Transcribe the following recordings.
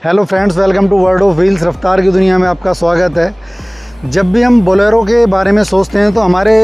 Hello friends welcome to world of wheels रफ्तार की दुनिया में आपका स्वागत है। जब भी हम बोलेरो के बारे में सोचते हैं तो हमारे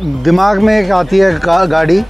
दिमाग में एक आती है गाड़ी,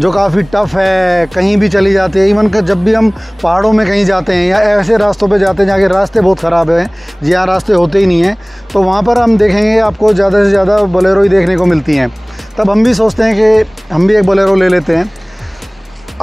जो काफ़ी टफ़ है, कहीं भी चली जाती है। इवन जब भी हम पहाड़ों में कहीं जाते हैं, या ऐसे रास्तों पे जाते हैं, जहाँ के रास्ते बहुत ख़राब हैं जहाँ रास्ते होते ही नहीं हैं तो वहाँ पर हम देखेंगे, आपको ज़्यादा से ज़्यादा बोलेरो ही देखने को मिलती हैं। तब हम भी सोचते हैं कि हम भी एक बोलेरो ले लेते हैं।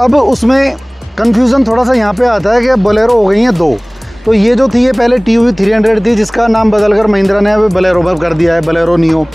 अब उसमें कन्फ्यूज़न थोड़ा सा यहाँ पर आता है कि बोलेरो हो गई हैं दो। तो ये जो थी, ये पहले टी यू थ्री हंड्रेड थी, जिसका नाम बदलकर महिंद्रा ने अभी बलेरो कर दिया है बलेरो नियो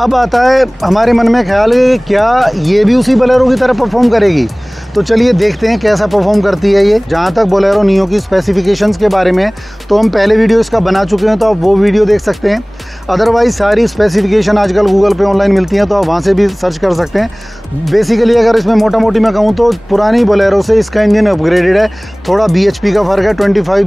अब आता है, हमारे मन में ख्याल है कि क्या ये भी उसी बलेरो की तरह परफॉर्म करेगी? तो चलिए देखते हैं कैसा परफॉर्म करती है ये। जहाँ तक बोलेरो नियो की स्पेसिफिकेशंस के बारे में तो हम पहले वीडियो इसका बना चुके हैं तो आप वो वीडियो देख सकते हैं। अदरवाइज़ सारी स्पेसिफिकेशन आजकल गूगल पे ऑनलाइन मिलती हैं तो आप वहाँ से भी सर्च कर सकते हैं। बेसिकली अगर इसमें मोटा मोटी मैं कहूँ तो पुरानी बोलेरो से इसका इंजन अपग्रेडेड है। थोड़ा बी का फ़र्क है 25 फाइव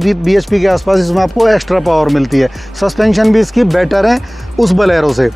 बी के आसपास इसमें आपको एक्स्ट्रा पावर मिलती है। सस्पेंशन भी इसकी बेटर है उस बोलेरो से।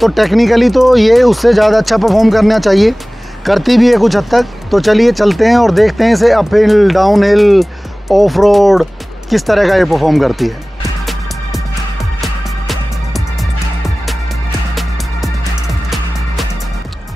तो टेक्निकली तो ये उससे ज़्यादा अच्छा परफॉर्म करना चाहिए। करती भी है कुछ हद तक। तो चलिए चलते हैं और देखते हैं इसे up hill down hill off road किस तरह का ये परफॉर्म करती है।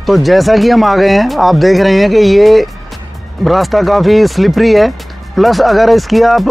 तो जैसा कि हम आ गए हैं, आप देख रहे हैं कि ये रास्ता काफ़ी स्लिपरी है। प्लस अगर इसकी आप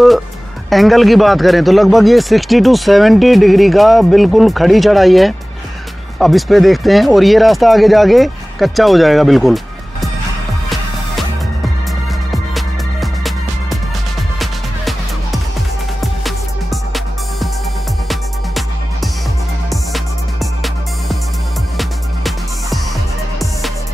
एंगल की बात करें तो लगभग ये 60 टू 70 डिग्री का बिल्कुल खड़ी चढ़ाई है। अब इस पर देखते हैं और ये रास्ता आगे जाके कच्चा हो जाएगा बिल्कुल।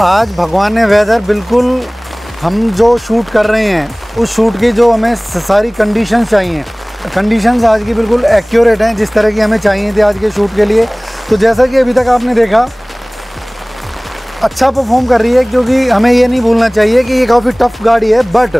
आज भगवान ने वेदर बिल्कुल हम जो शूट कर रहे हैं, उस शूट की जो हमें सारी कंडीशंस चाहिए। कंडीशंस आज की बिल्कुल एक्यूरेट हैं, जिस तरह की हमें चाहिए थी आज के शूट के लिए। तो जैसा कि अभी तक आपने देखा अच्छा परफॉर्म कर रही है, क्योंकि हमें ये नहीं भूलना चाहिए कि ये काफ़ी टफ गाड़ी है but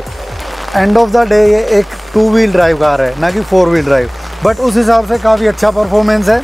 end of the day ये एक टू व्हील ड्राइव कार है, ना कि फोर व्हील ड्राइव बट उस हिसाब से काफ़ी अच्छा परफॉर्मेंस है।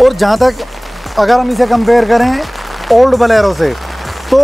और जहाँ तक अगर हम इसे कंपेयर करें ओल्ड बलेरो से। तो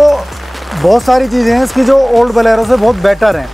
बहुत सारी चीज़ें हैं इसकी जो ओल्ड बलेरो से बहुत बेटर हैं।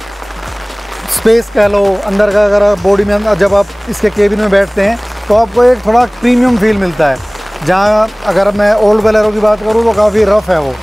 स्पेस कह लो, अंदर का अगर बॉडी में जब आप इसके केबिन में बैठते हैं तो आपको एक थोड़ा प्रीमियम फील मिलता है। जहाँ अगर मैं ओल्ड बलेरो की बात करूँ तो काफ़ी रफ़ है वो।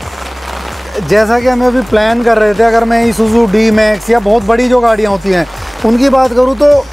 जैसा कि हमें अभी प्लान कर रहे थे, अगर मैं ईसुजू डी मैक्स या बहुत बड़ी जो गाड़ियाँ होती हैं, उनकी बात करूँ तो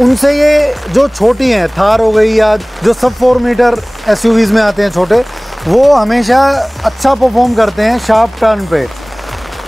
उनसे ये जो छोटी हैं, थार हो गई या जो सब फोर मीटर एस में आते हैं छोटे वो हमेशा अच्छा परफॉर्म करते हैं शार्प टर्न पे।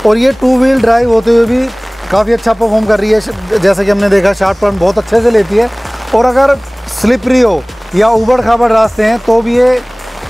और ये टू व्हील ड्राइव होते हुए भी काफ़ी अच्छा परफॉर्म कर रही है। जैसे कि हमने देखा शार्प टर्न बहुत अच्छे से लेती है। और अगर स्लिपरी हो या उबड़ खाबड़ रास्ते हैं तो भी ये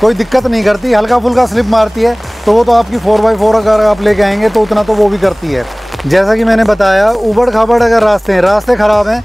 कोई दिक्कत नहीं करती। हल्का फुल्का स्लिप मारती है तो वो तो आपकी फोर बाई फोर अगर आप लेके आएँगे तो उतना तो वो भी करती है। जैसा कि मैंने बताया उबड़ खाबड़ अगर रास्ते हैं, रास्ते ख़राब हैं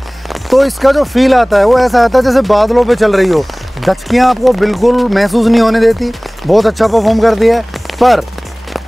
तो इसका जो फील आता है, वो ऐसा आता है जैसे बादलों पे चल रही हो। धचकियाँ आपको बिल्कुल महसूस नहीं होने देती, बहुत अच्छा परफॉर्म कर दिया है। पर,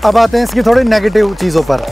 अब आते हैं इसकी थोड़ी नेगेटिव चीज़ों पर।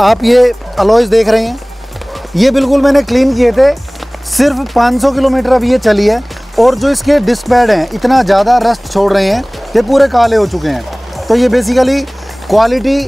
आप ये अलॉयज़ देख रहे हैं, ये बिल्कुल मैंने क्लीन किए थे, सिर्फ़ 500 किलोमीटर अब ये चली है, और जो इसके डिस्क पैड हैं, इतना ज़्यादा रस्ट छोड़ रहे हैं ये पूरे काले हो चुके हैं। तो ये बेसिकली क्वालिटी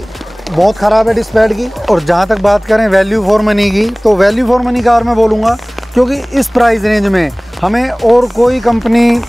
बहुत ख़राब है डिस्क पैड की, और जहाँ तक बात करें वैल्यू फॉर मनी की तो वैल्यू फॉर मनी कार मैं बोलूँगा, क्योंकि इस प्राइस रेंज में हमें और कोई company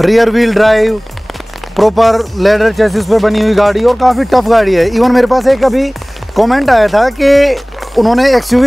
rear wheel drive proper ladder chassis पे बनी हुई गाड़ी और काफ़ी टफ गाड़ी है। इवन मेरे पास एक अभी कमेंट आया था कि उन्होंने एक्स यू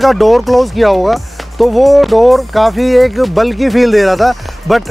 का डोर क्लोज़ किया होगा तो वो डोर काफ़ी एक बल्कि फील दे रहा था बट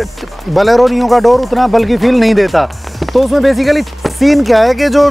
बलेरोनियों का डोर उतना बल्कि फील नहीं देता। तो उसमें बेसिकली सीन क्या है कि जो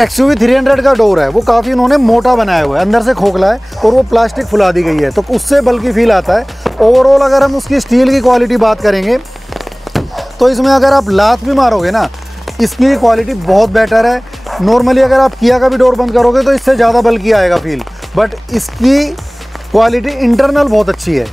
एक्स यू का डोर है, वो काफ़ी उन्होंने मोटा बनाया हुआ है, अंदर से खोखला है और वो प्लास्टिक फुला दी गई है तो उससे बल्कि फील आता है। ओवरऑल अगर हम उसकी स्टील की क्वालिटी बात करेंगे तो इसमें अगर आप लात भी मारोगे ना, इसकी क्वालिटी बहुत बेटर है। नॉर्मली अगर आप किया का भी डोर बंद करोगे तो इससे ज़्यादा बल्कि आएगा फील बट इसकी क्वालिटी इंटरनल बहुत अच्छी है।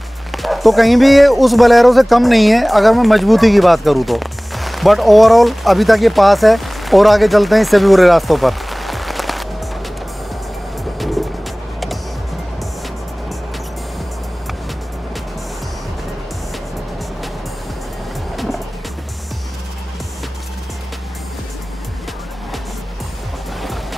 तो कहीं भी ये उस बलेरो से कम नहीं है, अगर मैं मजबूती की बात करूँ तो। बट ओवरऑल अभी तक ये पास है, और आगे चलते हैं इससे भी बुरे रास्तों पर।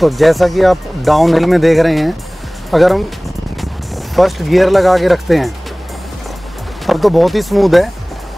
तो जैसा कि आप डाउन हिल में देख रहे हैं, अगर हम फ़र्स्ट गियर लगा के रखते हैं, तब तो बहुत ही स्मूथ है।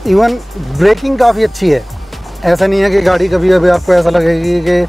इवन ब्रेकिंग काफ़ी अच्छी है। ऐसा नहीं है कि गाड़ी कभी अभी आपको ऐसा लगेगी कि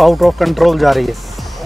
आउट ऑफ़ कंट्रोल जा रही है।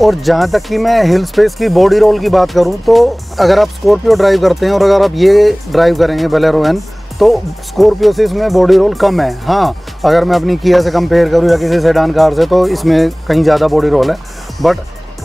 और जहाँ तक कि मैं हिल स्पेस की बॉडी रोल की बात करूँ तो अगर आप स्कॉर्पियो ड्राइव करते हैं और अगर आप ये ड्राइव करेंगे बेलेरो एन तो स्कॉर्पियो से इसमें बॉडी रोल कम है। हाँ अगर मैं अपनी किया से कंपेयर करूँ या किसी सेडान कार से तो इसमें कहीं ज़्यादा बॉडी रोल है। But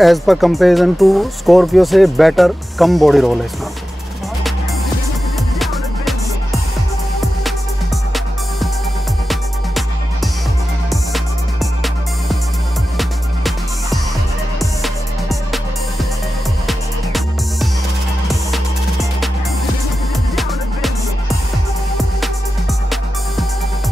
as per comparison to Scorpio से बेटर कम बॉडी रोल है इसमें।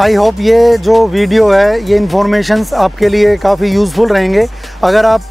आई होप ये जो वीडियो है, ये इन्फॉर्मेशंस आपके लिए काफ़ी यूज़फुल रहेंगे। अगर आप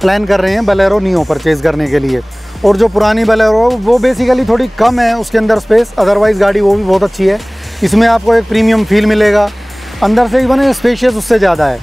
प्लान कर रहे हैं बलेरो नीओ परचेज़ करने के लिए। और जो पुरानी बलेरो वो बेसिकली थोड़ी कम है, उसके अंदर स्पेस अदरवाइज़ गाड़ी वो भी बहुत अच्छी है। इसमें आपको एक प्रीमियम फील मिलेगा। अंदर से ही बने स्पेशियस उससे ज़्यादा है।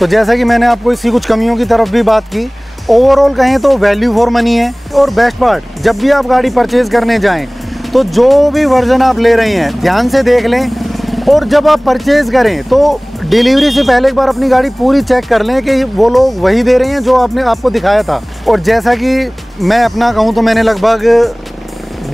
तो जैसा कि मैंने आपको इसकी कुछ कमियों की तरफ़ भी बात की ओवरऑल कहें तो वैल्यू फॉर मनी है। और बेस्ट पार्ट जब भी आप गाड़ी परचेज़ करने जाएँ तो जो भी वर्जन आप ले रहे हैं, ध्यान से देख लें और जब आप परचेज़ करें तो डिलीवरी से पहले एक बार अपनी गाड़ी पूरी चेक कर लें कि वो लोग वही दे रहे हैं जो आपने, आपको दिखाया था। और जैसा कि मैं अपना कहूँ तो मैंने लगभग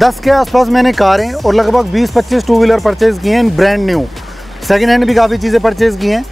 10 के आसपास मैंने कारें और लगभग 20-25 टू व्हीलर परचेज़ किए हैं ब्रांड न्यू सेकेंड हैंड भी काफ़ी चीज़ें परचेज़ की हैं।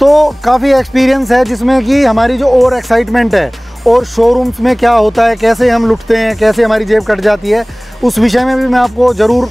तो काफ़ी एक्सपीरियंस है जिसमें कि हमारी जो और एक्साइटमेंट है और शोरूम्स में क्या होता है, कैसे हम लुटते हैं, कैसे हमारी जेब कट जाती है, उस विषय में भी मैं आपको ज़रूर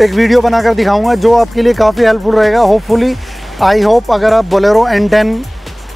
एक वीडियो बनाकर दिखाऊँगा जो आपके लिए काफ़ी हेल्पफुल रहेगा। होपफुली आई होप अगर आप बोलेरो एन टेन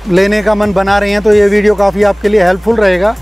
लेने का मन बना रहे हैं तो ये वीडियो काफ़ी आपके लिए हेल्पफुल रहेगा।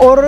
और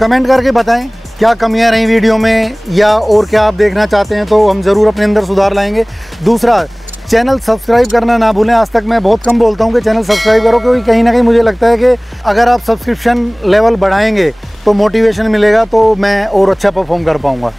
कमेंट करके बताएँ, क्या कमियाँ रहीं वीडियो में, या और क्या आप देखना चाहते हैं तो हम ज़रूर अपने अंदर सुधार लाएँगे। दूसरा चैनल सब्सक्राइब करना ना भूलें। आज तक मैं बहुत कम बोलता हूँ कि चैनल सब्सक्राइब करो, क्योंकि कहीं ना कहीं मुझे लगता है कि अगर आप सब्सक्रिप्शन लेवल बढ़ाएँगे तो मोटिवेशन मिलेगा तो मैं और अच्छा परफॉर्म कर पाऊँगा।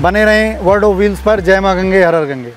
बने रहें वर्ड ऑफ़ व्हील्स पर जय माँ गंगे हर हर गंगे।